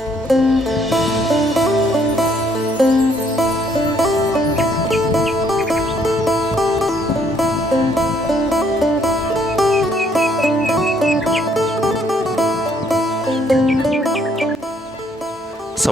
ส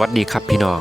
วัสดีครับพี่น้อง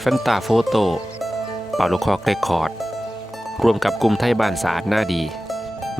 แฟนตาโฟโต้เป่าลูกคอกเรคคอร์ดรวมกับกลุ่มไทยบ้านสะอาดหน้าดี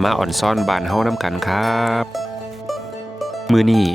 มาอ่อนซ่อนบานเฮาน้ำกันครับ มือนี้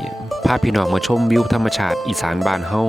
พาพี่น้องมาชมวิวธรรมชาติอีสานบ้านเฮา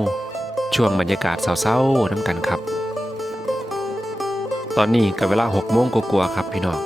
ช่วงบรรยากาศเศร้าๆน้ำกันครับ ตอนนี้กับเวลาหกโมงกว่าๆครับพี่น้อง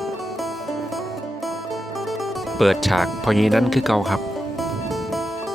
เปิดฉากพอยีนั้นคือเก่าครับ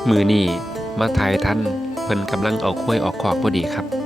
มือนี่มาถ่ายท่านเพิ่นกำลังเอาคุ้ยออกขอกพอดีครับ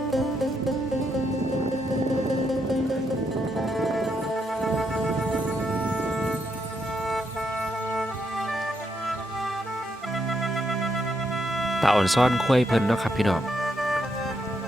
าอ่อนซ่อนคุ้วยเพิ่นเนาะครับพี่น้อง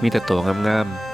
มีแต่ตัวงามๆ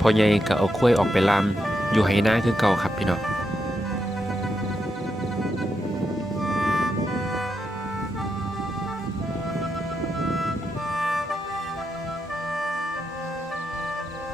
พอใหญ่ก็เอาคุ้วยออกไปลามอยู่ไหหน้าคือเก่าครับพี่น้อง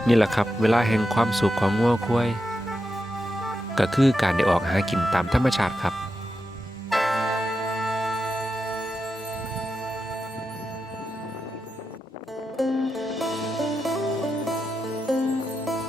นี่แหละครับเวลาแห่งความสุขของงัวควายก็คือการได้ออกหากินตามธรรมชาติครับ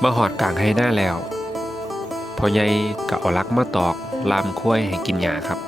มาหอดกลางให้หน้าแล้วพอใหญ่ก็อลักมาตอกลามควายให้กินหญ้าครับ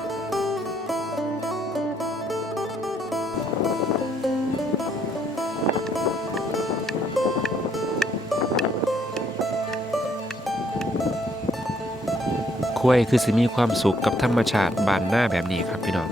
คุ้ยคือสิมีความสุขกับธรรมชาติบานหน้าแบบนี้ครับพี่น้อง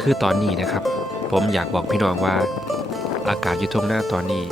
คือตอนนี้นะครับ ผมอยากบอกพี่น้องว่า อากาศอยู่ทงหน้าตอนนี้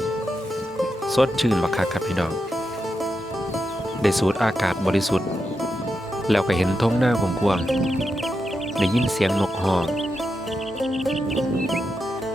สดชื่นบักคักครับพี่น้อง ได้สูดอากาศบริสุทธิ์ แล้วก็เห็นทุ่งหน้าผมกวางได้ยินเสียงนกฮ้อง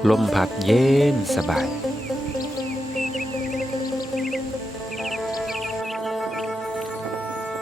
ลมพัดเย็นสบาย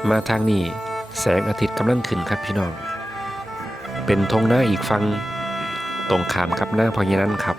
มาทางนี้แสงอาทิตย์กำลังขึ้นครับพี่น้อง เป็นทงหน้าอีกฟัง ตรงขามกับหน้าพอญนั้นครับ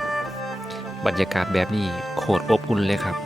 บรรยากาศแบบนี้โคตรอบอุ่นเลยครับ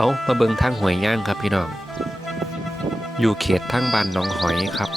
เอามาเบิงทางหวยย่างครับพี่น้อง อยู่เขตทางบ้านหนองหอยครับ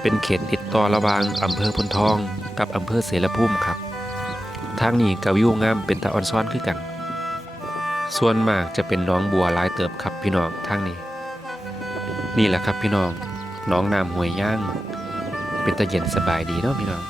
เป็นเขตติดต่อระหว่างอำเภอพนทองกับอำเภอเสรภูมิครับ ทางนี้กวิวงามเป็นตาออนซ้อนคือกัน ส่วนมากจะเป็นน้องบัวลายเติบครับพี่น้องทางนี้ นี่แหละครับพี่น้องน้องน้ำหวยย่าง เป็นตะเย็นสบายดีเนาะพี่น้อง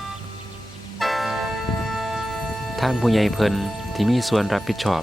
ทางผู้ใหญ่เพิ่นที่มีส่วนรับผิดชอบ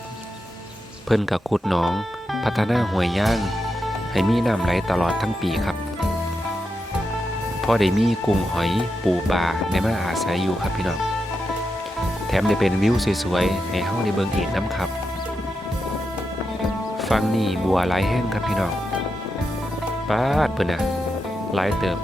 พิ่นกับขุดหนอง พัฒนาห้วยย่าง ให้มีน้ำไหลตลอดทั้งปีครับพอได้มีกุ้งหอยปูปลาในมาอาศัยอยู่ครับพี่น้องแถมได้เป็นวิวสวยๆให้เฮาได้เบิ่งเห็นน้ำครับฟังนี่บัวไหลแห้งครับพี่น้องปาดเพิ่นน่ะหลเติบ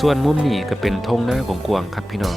ส่วนมุมนี้ก็เป็นทงหน้าของกวางครับพี่น้อง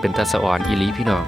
เป็นตาสะอ่อนอีลีพี่น้อง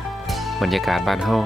บรรยากาศบ้านเฮา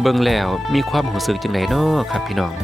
เบิ่งแล้วมีความหูสึกจังไดน้อครับพี่น้อง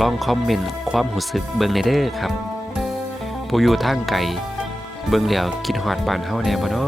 ลองคอมเมนต์ความหูสึกเบิ่งในเด้อครับผู้อยู่ทางไกลเบิ่งแล้วคิดฮอดบ้านเฮาแน่บ่น้อ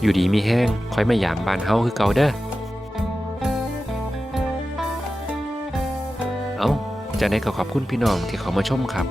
อยู่ดีมีแห้งคอยมายามบ้านเฮาคือเก่าเด้อ เอาจะได้ก็ขอบคุณพี่น้องที่เขามาชมครับ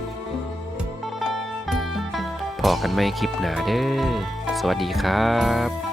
พอกันไม่คลิปหนาเด้อ สวัสดีครับ